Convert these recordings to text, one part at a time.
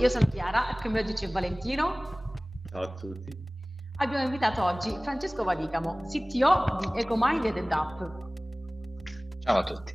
Io sono Chiara e con me oggi c'è Valentino. Ciao a tutti. Abbiamo invitato oggi Francesco Vadicamo, CTO di EcoMind ed Up. Ciao a tutti.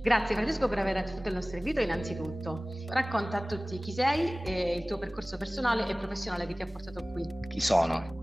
Grazie Francesco per aver accettato il nostro invito innanzitutto. Racconta a tutti chi sei e il tuo percorso personale e professionale che ti ha portato qui. Chi sono?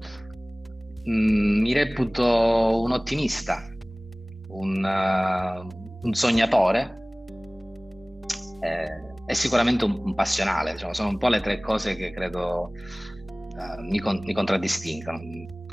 Mm, mi reputo un ottimista, un, uh, un sognatore. Eh, è sicuramente un, un passionale, diciamo, sono un po' le tre cose che credo uh, mi, con, mi, contraddistinguono.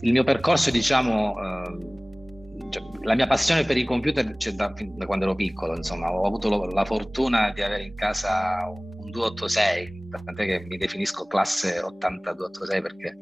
Il mio percorso, diciamo, uh, cioè, la mia passione per i computer c'è da, da, quando ero piccolo, insomma, ho avuto lo, la fortuna di avere in casa un 286, tant'è che mi definisco classe 8286 perché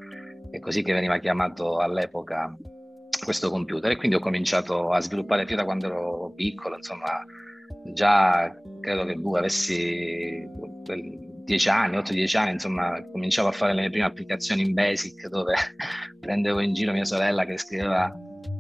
è così che veniva chiamato all'epoca questo computer e quindi ho cominciato a sviluppare più da quando ero piccolo, insomma, già credo che boh, avessi 10 anni, 8-10 anni, insomma, cominciavo a fare le mie prime applicazioni in Basic dove prendevo in giro mia sorella che scriveva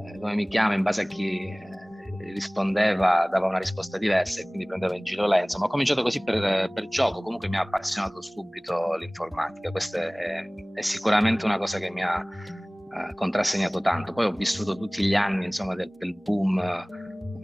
eh, come mi chiama in base a chi eh, rispondeva, dava una risposta diversa e quindi prendevo in giro lei. Insomma, ho cominciato così per, per gioco, comunque mi ha appassionato subito l'informatica. Questa è, è sicuramente una cosa che mi ha eh, contrassegnato tanto. Poi ho vissuto tutti gli anni, insomma, del, del boom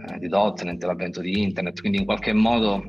eh, di .NET, l'avvento di Internet, quindi in qualche modo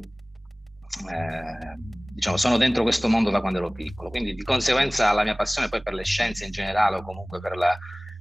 eh, diciamo, sono dentro questo mondo da quando ero piccolo, quindi di conseguenza la mia passione poi per le scienze in generale o comunque per la,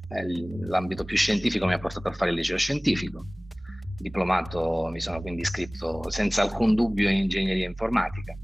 eh, l'ambito più scientifico mi ha portato a fare il liceo scientifico. Diplomato mi sono quindi iscritto senza alcun dubbio in ingegneria informatica.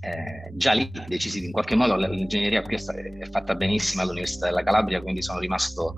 Eh, già lì decisi in qualche modo l'ingegneria qui è fatta benissimo all'Università della Calabria, quindi sono rimasto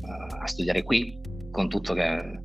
uh, a studiare qui, con tutto che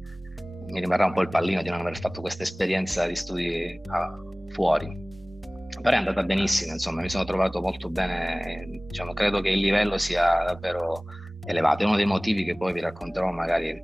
mi rimarrà un po' il pallino di non aver fatto questa esperienza di studi uh, fuori. Però è andata benissimo, insomma, mi sono trovato molto bene, diciamo, credo che il livello sia davvero elevato. È uno dei motivi che poi vi racconterò magari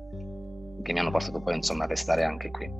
che mi hanno portato poi insomma a restare anche qui.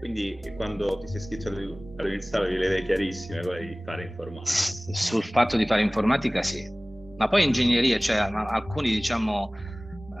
Quindi quando ti sei iscritto all'università avevi le idee chiarissime quelle di fare informatica? Sul fatto di fare informatica sì, ma poi ingegneria, cioè alcuni diciamo,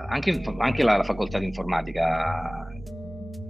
anche, anche la, la, facoltà di informatica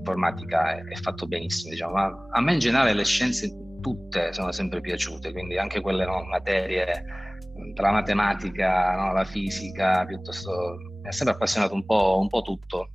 informatica è, è fatto benissimo, diciamo, ma a me in generale le scienze tutte sono sempre piaciute, quindi anche quelle no, materie tra la matematica, no, la fisica, piuttosto mi ha sempre appassionato un po', un po', tutto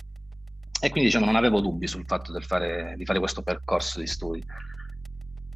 e quindi diciamo non avevo dubbi sul fatto fare, di fare questo percorso di studi.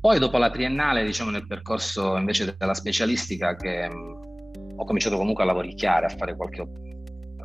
Poi dopo la triennale, diciamo nel percorso invece della specialistica, che mh, ho cominciato comunque a lavoricchiare, a fare qualche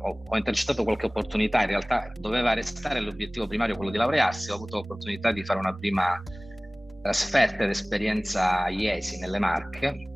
ho, ho, intercettato qualche opportunità, in realtà doveva restare l'obiettivo primario quello di laurearsi, ho avuto l'opportunità di fare una prima trasferta ed esperienza a Iesi nelle Marche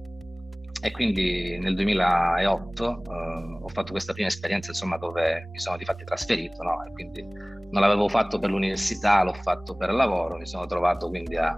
e quindi nel 2008 eh, ho fatto questa prima esperienza insomma dove mi sono di fatti trasferito no? e quindi non l'avevo fatto per l'università, l'ho fatto per lavoro, mi sono trovato quindi a,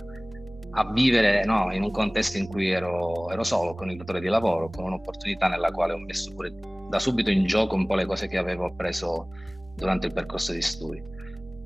a vivere no, in un contesto in cui ero, ero, solo con il datore di lavoro, con un'opportunità nella quale ho messo pure da subito in gioco un po' le cose che avevo appreso durante il percorso di studi.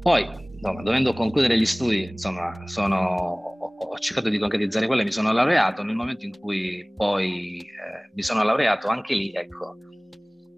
Poi, insomma, dovendo concludere gli studi, insomma, sono, ho, cercato di concretizzare quello e mi sono laureato. Nel momento in cui poi eh, mi sono laureato, anche lì, ecco,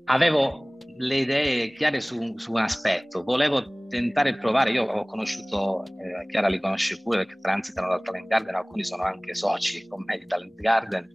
avevo le idee chiare su, su un aspetto, volevo tentare e provare. Io ho conosciuto, eh, Chiara li conosce pure perché transitano dal Talent Garden, alcuni sono anche soci con me di Talent Garden.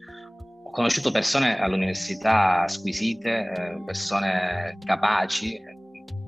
Conosciuto persone all'università squisite, eh, persone capaci.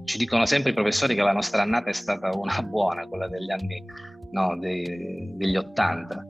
Ci dicono sempre i professori che la nostra annata è stata una buona, quella degli anni no, dei, degli 80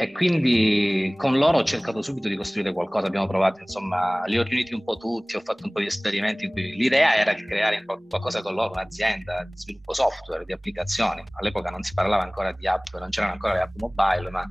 e quindi con loro ho cercato subito di costruire qualcosa, abbiamo provato, insomma, li ho riuniti un po' tutti, ho fatto un po' di esperimenti in cui l'idea era di creare qualcosa con loro, un'azienda di sviluppo software, di applicazioni. All'epoca non si parlava ancora di app, non c'erano ancora le app mobile, ma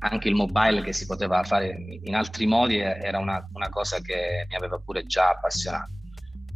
anche il mobile che si poteva fare in altri modi era una, una cosa che mi aveva pure già appassionato.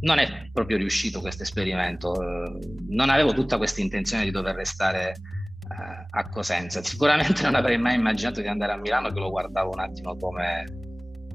non è proprio riuscito questo esperimento. Non avevo tutta questa intenzione di dover restare uh, a Cosenza. Sicuramente non avrei mai immaginato di andare a Milano, che lo guardavo un attimo come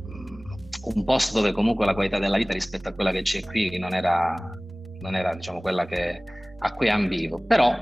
um, un posto dove comunque la qualità della vita rispetto a quella che c'è qui non era, non era diciamo, quella che, a cui ambivo. Però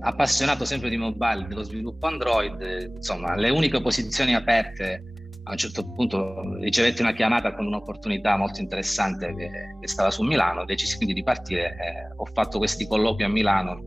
appassionato sempre di mobile, dello sviluppo Android, insomma, le uniche posizioni aperte a un certo punto ricevetti una chiamata con un'opportunità molto interessante che, che stava su Milano, ho deciso quindi di partire, eh, ho fatto questi colloqui a Milano,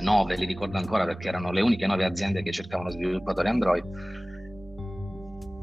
nove, li ricordo ancora perché erano le uniche nove aziende che cercavano sviluppatori Android,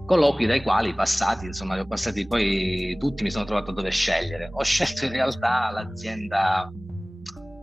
colloqui dai quali passati, insomma, li ho passati poi tutti, mi sono trovato dove scegliere. Ho scelto in realtà l'azienda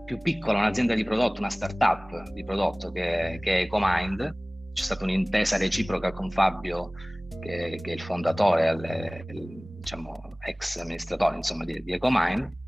più piccola, un'azienda di prodotto, una startup di prodotto che, che è EcoMind. C'è stata un'intesa reciproca con Fabio che, che è il fondatore, il, il, diciamo, ex amministratore insomma, di, di Ecomine,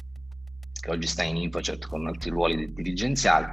che oggi sta in InfoCert con altri ruoli dirigenziali.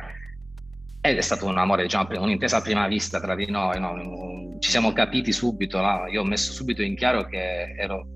Ed è stato un amore, diciamo, un'intesa a prima vista tra di noi, no? ci siamo capiti subito, no? io ho messo subito in chiaro che ero,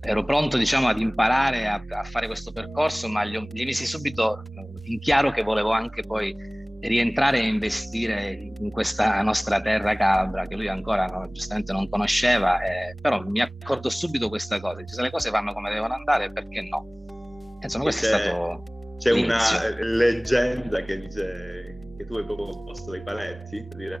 ero pronto diciamo, ad imparare a, a, fare questo percorso, ma gli, gli misi subito in chiaro che volevo anche poi rientrare e investire in questa nostra terra calabra che lui ancora no, giustamente non conosceva, eh, però mi accorgo subito questa cosa, se le cose vanno come devono andare perché no? Insomma questo c'è, è stato... C'è l'inizio. una leggenda che dice che tu hai proprio posto dei paletti, dire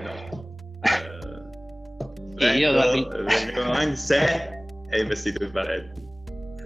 no. Eh, io vengono in sé e investito in paletti.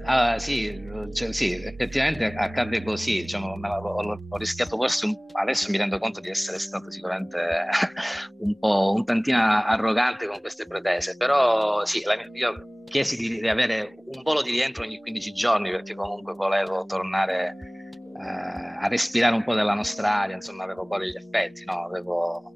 Uh, sì, cioè, sì, effettivamente accade così, diciamo, ho, ho, rischiato forse, un, adesso mi rendo conto di essere stato sicuramente un po' un tantino arrogante con queste pretese, però sì, la, io chiesi di, di, avere un volo di rientro ogni 15 giorni perché comunque volevo tornare uh, a respirare un po' della nostra aria, insomma avevo poi gli effetti, no? avevo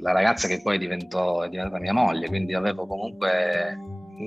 la ragazza che poi diventò, è diventata mia moglie, quindi avevo comunque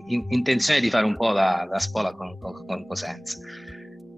in, intenzione di fare un po' da, da spola con, con, con, Cosenza.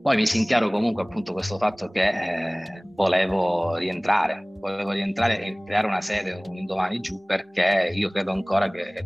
Poi mi si inchiaro comunque appunto questo fatto che eh, volevo rientrare, volevo rientrare e creare una sede un domani giù perché io credo ancora che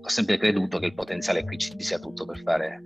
ho sempre creduto che il potenziale qui ci sia tutto per fare,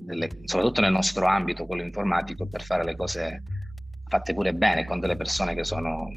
delle, soprattutto nel nostro ambito, quello informatico, per fare le cose fatte pure bene con delle persone che sono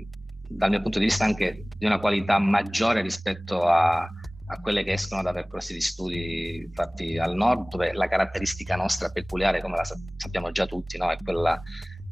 dal mio punto di vista anche di una qualità maggiore rispetto a, a quelle che escono da percorsi di studi fatti al nord, dove la caratteristica nostra peculiare, come la sappiamo già tutti, no? è quella,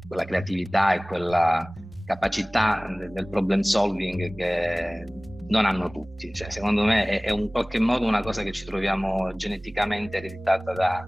quella creatività e quella capacità del problem solving che non hanno tutti. Cioè, secondo me è, è in qualche modo una cosa che ci troviamo geneticamente ereditata da,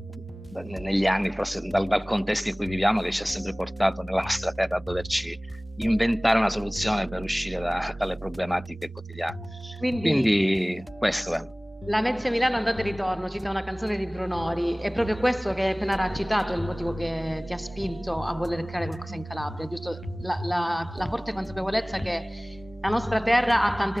negli anni, forse dal, dal contesto in cui viviamo, che ci ha sempre portato nella nostra terra a doverci inventare una soluzione per uscire da, dalle problematiche quotidiane. Quindi, Quindi questo è. La Mezia Milano andata e ritorno cita una canzone di Brunori, è proprio questo che appena ha citato il motivo che ti ha spinto a voler creare qualcosa in Calabria, giusto? La, la, la forte consapevolezza che la nostra terra ha tante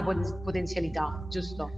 potenzialità, giusto?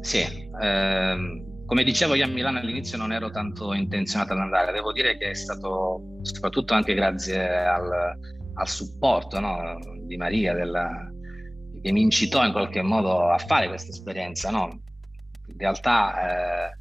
Sì, ehm, come dicevo io a Milano all'inizio non ero tanto intenzionato ad andare, devo dire che è stato soprattutto anche grazie al, al supporto no, di Maria, della, che mi incitò in qualche modo a fare questa esperienza. No? In realtà eh,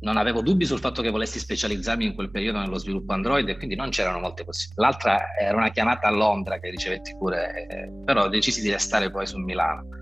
non avevo dubbi sul fatto che volessi specializzarmi in quel periodo nello sviluppo Android e quindi non c'erano molte possibilità. L'altra era una chiamata a Londra che ricevetti pure, eh, però decisi di restare poi su Milano.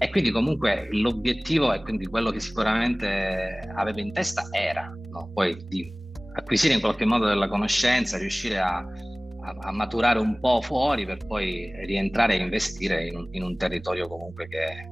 E quindi comunque l'obiettivo e quindi quello che sicuramente avevo in testa era no? poi di acquisire in qualche modo della conoscenza, riuscire a, a, a, maturare un po' fuori per poi rientrare e investire in un, in un territorio comunque che,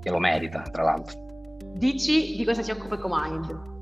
che, lo merita, tra l'altro. Dici di cosa si occupa Ecomind?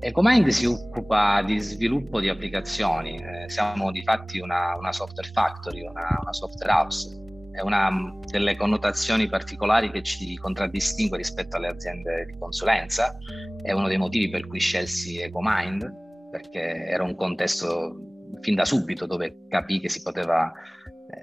Ecomind si occupa di sviluppo di applicazioni, eh, siamo di fatti una, una software factory, una, una software house, è una delle connotazioni particolari che ci contraddistingue rispetto alle aziende di consulenza, è uno dei motivi per cui scelsi Ecomind, perché era un contesto fin da subito dove capì che si poteva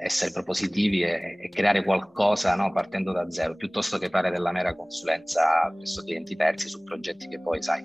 essere propositivi e, e creare qualcosa no, partendo da zero, piuttosto che fare della mera consulenza presso clienti terzi su progetti che poi, sai,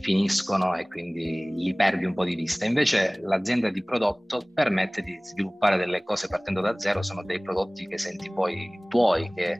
finiscono e quindi li perdi un po' di vista. Invece l'azienda di prodotto permette di sviluppare delle cose partendo da zero, sono dei prodotti che senti poi tuoi, che,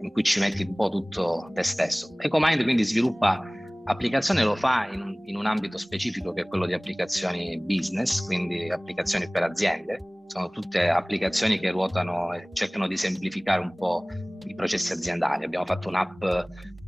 in cui ci metti un po' tutto te stesso. EcoMind quindi sviluppa applicazione lo fa in in un, ambito specifico che è quello di applicazioni business, quindi applicazioni per aziende. Sono tutte applicazioni che ruotano e cercano di semplificare un po' i processi aziendali. Abbiamo fatto un'app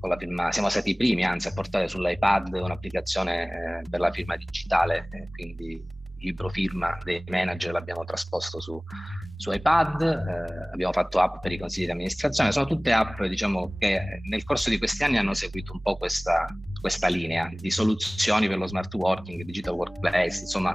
con la firma, siamo stati i primi anzi a portare sull'iPad un'applicazione eh, per la firma digitale, eh, quindi libro firma dei manager l'abbiamo trasposto su, su iPad, eh, abbiamo fatto app per i consigli di amministrazione, sono tutte app diciamo, che nel corso di questi anni hanno seguito un po' questa, questa linea di soluzioni per lo smart working, digital workplace, insomma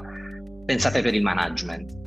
pensate per il management.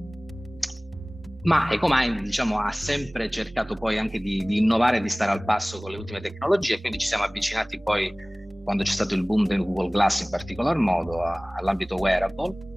Ma EcoMind diciamo, ha sempre cercato poi anche di, di innovare di stare al passo con le ultime tecnologie, quindi ci siamo avvicinati poi quando c'è stato il boom del Google Glass in particolar modo all'ambito wearable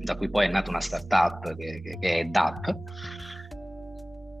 da cui poi è nata una startup che, che, che è DAP,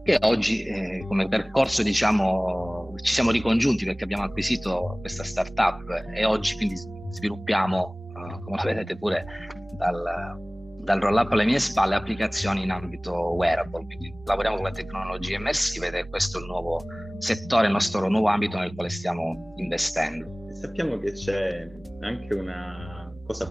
che oggi eh, come percorso diciamo ci siamo ricongiunti perché abbiamo acquisito questa startup e oggi quindi sviluppiamo, uh, come la vedete pure dal, dal roll up alle mie spalle, applicazioni in ambito wearable, quindi lavoriamo con le tecnologie immersive ed è questo il nuovo settore, il nostro nuovo ambito nel quale stiamo investendo. Sappiamo che c'è anche una cosa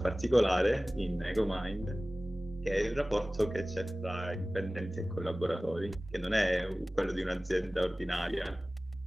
particolare in EcoMind che è il rapporto che c'è tra dipendenti e collaboratori, che non è quello di un'azienda ordinaria,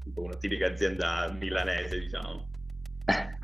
tipo una tipica azienda milanese, diciamo.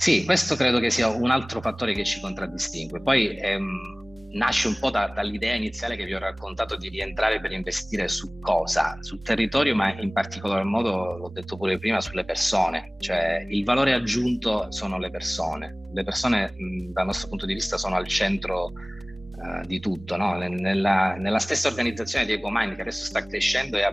Sì, questo credo che sia un altro fattore che ci contraddistingue. Poi ehm, nasce un po' da, dall'idea iniziale che vi ho raccontato di rientrare per investire su cosa? Sul territorio, ma in particolar modo, l'ho detto pure prima, sulle persone. Cioè il valore aggiunto sono le persone. Le persone mh, dal nostro punto di vista sono al centro uh, di tutto. No? Nella, nella, stessa organizzazione di EcoMind che adesso sta crescendo e ha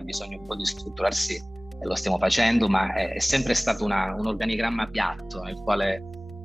bisogno un po' di strutturarsi lo stiamo facendo, ma è, è sempre stato una, un organigramma piatto nel quale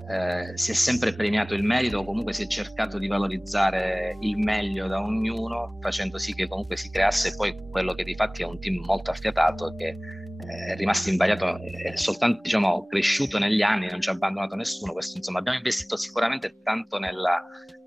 eh, si è sempre premiato il merito o comunque si è cercato di valorizzare il meglio da ognuno facendo sì che comunque si creasse. Poi quello che di fatti è un team molto affiatato che eh, è rimasto invariato è soltanto diciamo cresciuto negli anni non ci ha abbandonato nessuno. Questo insomma abbiamo investito sicuramente tanto nella,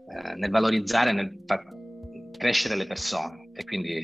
eh, nel valorizzare nel far crescere le persone. E quindi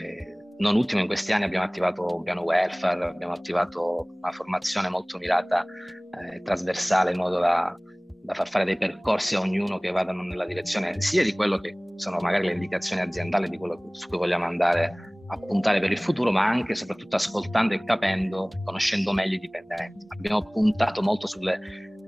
non ultimo in questi anni abbiamo attivato un piano welfare abbiamo attivato una formazione molto mirata eh, trasversale in modo da da far fare dei percorsi a ognuno che vadano nella direzione sia di quello che sono magari le indicazioni aziendali di quello su cui vogliamo andare a puntare per il futuro, ma anche e soprattutto ascoltando e capendo, conoscendo meglio i dipendenti. Abbiamo puntato molto sulle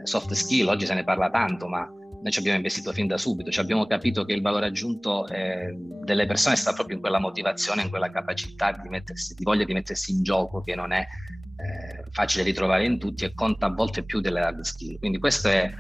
soft skill, oggi se ne parla tanto, ma noi ci abbiamo investito fin da subito, ci abbiamo capito che il valore aggiunto eh, delle persone sta proprio in quella motivazione, in quella capacità di, mettersi, di voglia di mettersi in gioco che non è eh, facile ritrovare in tutti e conta a volte più delle hard skill. Quindi questo è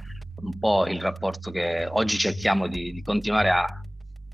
un po' il rapporto che oggi cerchiamo di, di continuare a,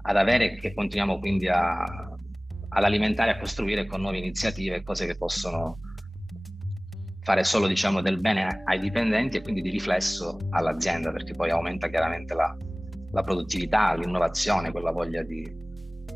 ad avere e che continuiamo quindi a, ad alimentare a costruire con nuove iniziative, cose che possono fare solo diciamo, del bene ai dipendenti e quindi di riflesso all'azienda, perché poi aumenta chiaramente la, la produttività, l'innovazione, quella voglia di,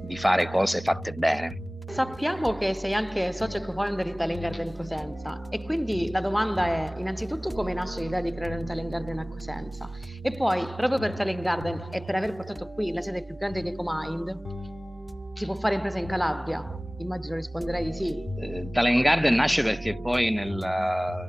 di fare cose fatte bene. Sappiamo che sei anche socio co-founder di Talent Garden Cosenza e quindi la domanda è innanzitutto come nasce l'idea di creare un Talent Garden a Cosenza e poi proprio per Talent Garden e per aver portato qui la sede più grande di EcoMind si può fare impresa in Calabria? Immagino risponderei di sì. Eh, Talent Garden nasce perché poi nel,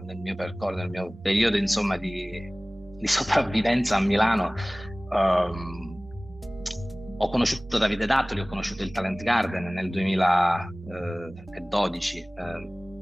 nel, mio percorso, nel mio periodo insomma di, di sopravvivenza a Milano um, ho conosciuto Davide Dattoli, ho conosciuto il Talent Garden nel 2012, eh,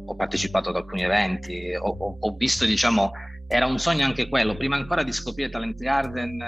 ho partecipato ad alcuni eventi, ho, ho, ho, visto, diciamo, era un sogno anche quello, prima ancora di scoprire Talent Garden,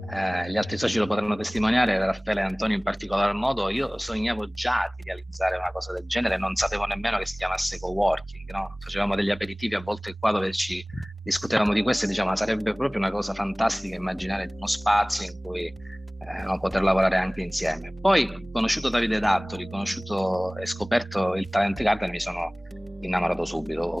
eh, gli altri soci lo potranno testimoniare, Raffaele e Antonio in particolar modo, io sognavo già di realizzare una cosa del genere, non sapevo nemmeno che si chiamasse co-working, no? facevamo degli aperitivi a volte qua dove ci discutevamo di questo e diciamo, sarebbe proprio una cosa fantastica immaginare uno spazio in cui eh, no, poter lavorare anche insieme. Poi, conosciuto Davide Datto, riconosciuto e scoperto il Talent Garden, mi sono innamorato subito. Ho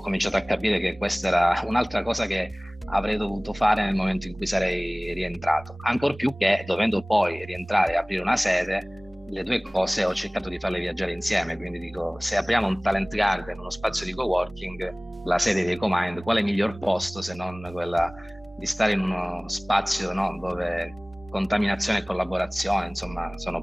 cominciato a capire che questa era un'altra cosa che avrei dovuto fare nel momento in cui sarei rientrato. Ancor più che dovendo poi rientrare e aprire una sede, le due cose ho cercato di farle viaggiare insieme. Quindi dico, se apriamo un Talent Garden, uno spazio di coworking, la sede di EcoMind, quale miglior posto se non quella di stare in uno spazio no, dove contaminazione e collaborazione, insomma, sono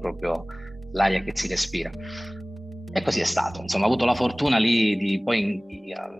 proprio l'aria che si respira. E così è stato, insomma, ho avuto la fortuna lì di poi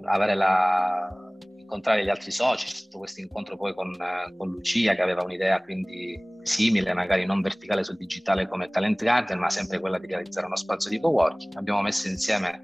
avere la, incontrare gli altri soci, c'è stato questo incontro poi con, con, Lucia che aveva un'idea quindi simile, magari non verticale sul digitale come Talent Garden, ma sempre quella di realizzare uno spazio di co-working. Abbiamo messo insieme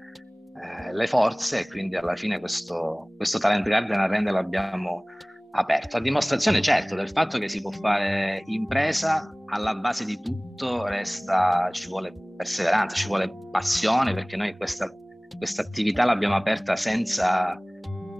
eh, le forze e quindi alla fine questo, questo Talent Garden a Rende l'abbiamo aperto, a dimostrazione certo del fatto che si può fare impresa, alla base di tutto resta, ci vuole perseveranza, ci vuole passione perché noi questa, questa attività l'abbiamo aperta senza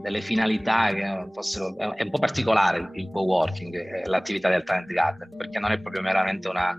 delle finalità che fossero, è un po' particolare il co-working, l'attività del Talent Garden, perché non è proprio meramente una,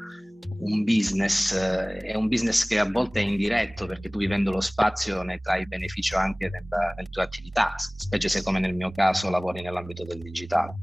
un business, eh, è un business che a volte è indiretto perché tu vivendo lo spazio ne trai beneficio anche nella, nelle tue attività, specie se come nel mio caso lavori nell'ambito del digitale.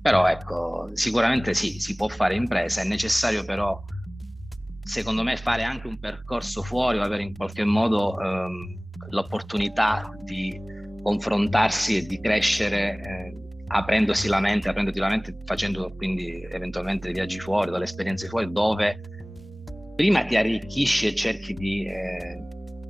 Però ecco, sicuramente sì, si può fare impresa, è necessario però secondo me fare anche un percorso fuori o avere in qualche modo ehm, l'opportunità di confrontarsi e di crescere eh, aprendosi la mente, aprendoti la mente, facendo quindi eventualmente viaggi fuori, dalle esperienze fuori, dove prima ti arricchisci e cerchi di, eh,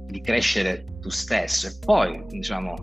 di crescere tu stesso. E poi, diciamo,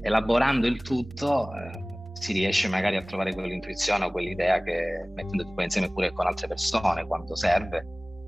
elaborando il tutto, eh, si riesce magari a trovare quell'intuizione o quell'idea che mettendoti poi insieme pure con altre persone quando serve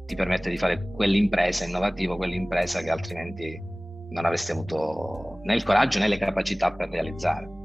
ti permette di fare quell'impresa innovativa, quell'impresa che altrimenti non avresti avuto né il coraggio né le capacità per realizzare.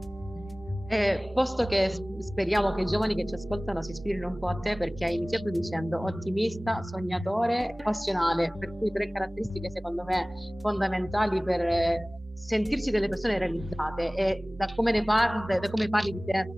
Eh, posto che speriamo che i giovani che ci ascoltano si ispirino un po' a te perché hai iniziato dicendo ottimista, sognatore, passionale, per cui tre caratteristiche secondo me fondamentali per eh, sentirsi delle persone realizzate e da come ne parli, da come parli di te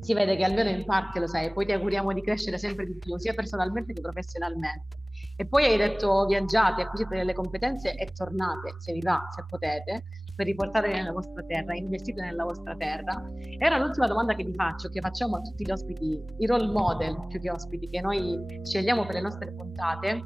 si vede che almeno in parte lo sai, poi ti auguriamo di crescere sempre di più, sia personalmente che professionalmente. E poi hai detto viaggiate, acquisite delle competenze e tornate, se vi va, se potete, per riportare nella vostra terra, investite nella vostra terra. Era l'ultima domanda che vi faccio, che facciamo a tutti gli ospiti, i role model più che ospiti che noi scegliamo per le nostre puntate,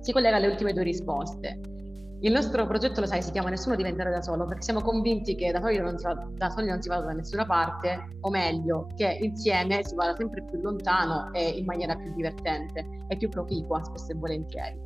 si collega alle ultime due risposte. Il nostro progetto, lo sai, si chiama Nessuno diventerà da solo, perché siamo convinti che da soli non da, soli non si va da nessuna parte, o meglio, che insieme si vada sempre più lontano e in maniera più divertente e più proficua, spesso e volentieri.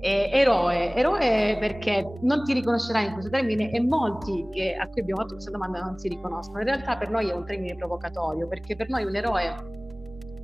E eroe, eroe perché non ti riconoscerai in questo termine e molti che, a cui abbiamo fatto questa domanda non si riconoscono. In realtà per noi è un termine provocatorio perché per noi un eroe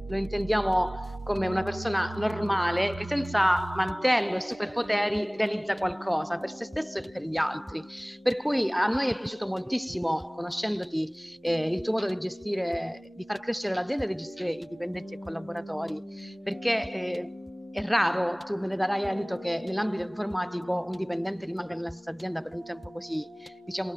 lo intendiamo come una persona normale che senza mantello e superpoteri realizza qualcosa per se stesso e per gli altri. Per cui a noi è piaciuto moltissimo, conoscendoti, eh, il tuo modo di gestire, di far crescere l'azienda e di gestire i dipendenti e collaboratori, perché eh, è raro, tu me ne darai adito, che nell'ambito informatico un dipendente rimanga nella stessa azienda per un tempo così, diciamo,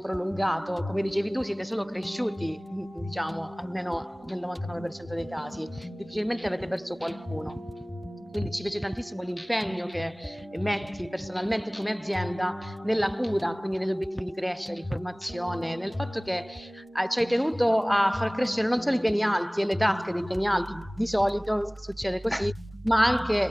prolungato. Come dicevi tu, siete solo cresciuti, diciamo, almeno nel 99% dei casi. Difficilmente avete perso qualcuno. Quindi ci piace tantissimo l'impegno che metti personalmente come azienda nella cura, quindi negli obiettivi di crescita, di formazione, nel fatto che eh, ci hai tenuto a far crescere non solo i piani alti e le tasche dei piani alti, di solito succede così, ma anche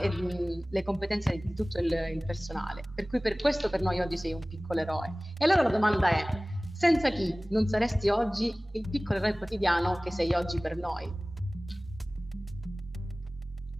eh, le competenze di tutto il, il, personale. Per cui per questo per noi oggi sei un piccolo eroe. E allora la domanda è, senza chi non saresti oggi il piccolo eroe quotidiano che sei oggi per noi?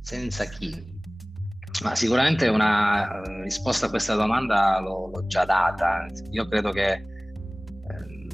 Senza chi? Ma sicuramente una eh, risposta a questa domanda l'ho, l'ho già data. Io credo che, ehm,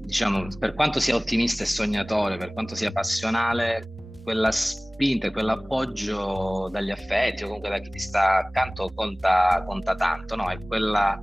diciamo, per quanto sia ottimista e sognatore, per quanto sia passionale, quella spinta, quell'appoggio dagli affetti o comunque da chi ti sta accanto conta, conta tanto, no? È quella,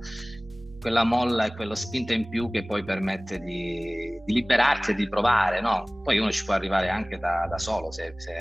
quella molla e quello spinta in più che poi permette di, di liberarti e di provare, no? Poi uno ci può arrivare anche da, da solo se, se,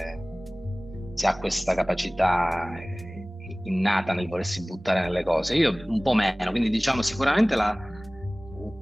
se, ha questa capacità innata nel volersi buttare nelle cose. Io un po' meno, quindi diciamo sicuramente la,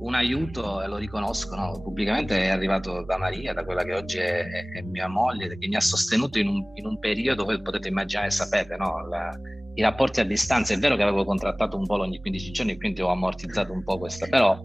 un aiuto, e lo riconosco no? pubblicamente, è arrivato da Maria, da quella che oggi è, è mia moglie, che mi ha sostenuto in un, in un periodo, voi potete immaginare, sapete, no? La, i rapporti a distanza. È vero che avevo contrattato un volo ogni 15 giorni, quindi ho ammortizzato un po' questa, però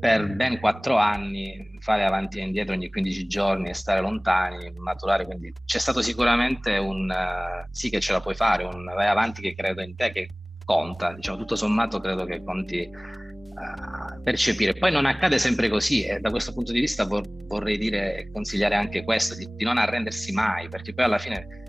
per ben quattro anni fare avanti e indietro ogni 15 giorni e stare lontani, maturare, quindi c'è stato sicuramente un uh, sì che ce la puoi fare, un vai avanti che credo in te che conta, diciamo tutto sommato credo che conti uh, percepire. Poi non accade sempre così e da questo punto di vista vor- vorrei dire e consigliare anche questo, di, di, non arrendersi mai, perché poi alla fine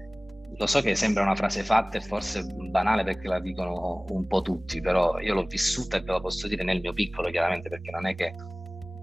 lo so che sembra una frase fatta e forse banale perché la dicono un po' tutti, però io l'ho vissuta e ve lo posso dire nel mio piccolo chiaramente perché non è che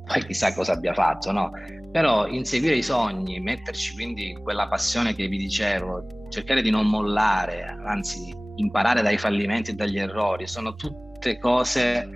poi chissà cosa abbia fatto, no? Però inseguire i sogni, metterci quindi quella passione che vi dicevo, cercare di non mollare, anzi imparare dai fallimenti e dagli errori, sono tutte cose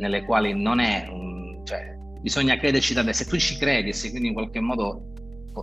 nelle quali non è un, cioè, bisogna crederci davvero. Se tu ci credi e se quindi in qualche modo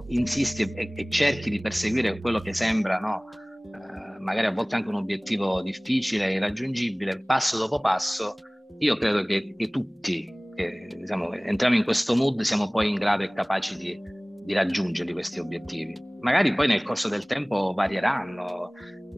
insisti e, e cerchi di perseguire quello che sembra, no? eh, magari a volte anche un obiettivo difficile, irraggiungibile, passo dopo passo, io credo che, che tutti che diciamo, entriamo in questo mood siamo poi in grado e capaci di, di raggiungere questi obiettivi. Magari poi nel corso del tempo varieranno,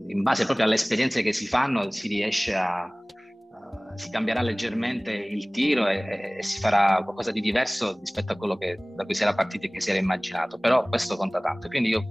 in base proprio alle esperienze che si fanno si riesce a, si cambierà leggermente il tiro e, e, si farà qualcosa di diverso rispetto a quello che, da cui si era partito e che si era immaginato, però questo conta tanto. Quindi io,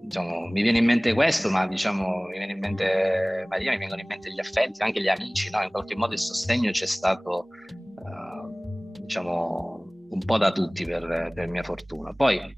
diciamo, mi viene in mente questo, ma diciamo, mi viene in mente Maria, mi vengono in mente gli affetti, anche gli amici, no? in qualche modo il sostegno c'è stato, uh, diciamo, un po' da tutti per, per mia fortuna. Poi,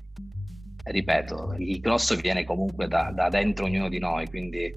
ripeto, il grosso viene comunque da, da dentro ognuno di noi, quindi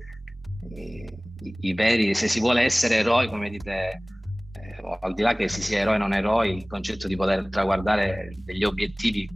i, i, veri, se si vuole essere eroi, come dite, eh, al di là che si sia eroi o non eroi, il concetto di poter traguardare degli obiettivi,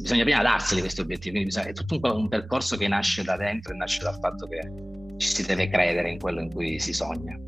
bisogna prima darseli questi obiettivi, quindi bisogna, è tutto un, un percorso che nasce da dentro e nasce dal fatto che ci si deve credere in quello in cui si sogna.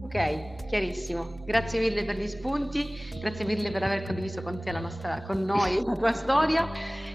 Ok, chiarissimo. Grazie mille per gli spunti, grazie mille per aver condiviso con te la nostra, con noi la tua storia.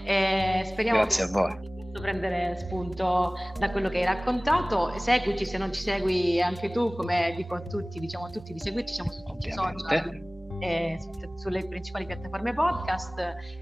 E speriamo grazie a voi prendere spunto da quello che hai raccontato. Seguici se non ci segui anche tu, come dico a tutti, diciamo a tutti di seguirci, siamo su tutti i social. Eh, sulle principali piattaforme podcast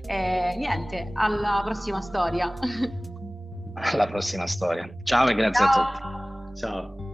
e niente alla prossima storia alla prossima storia ciao e grazie ciao. a tutti ciao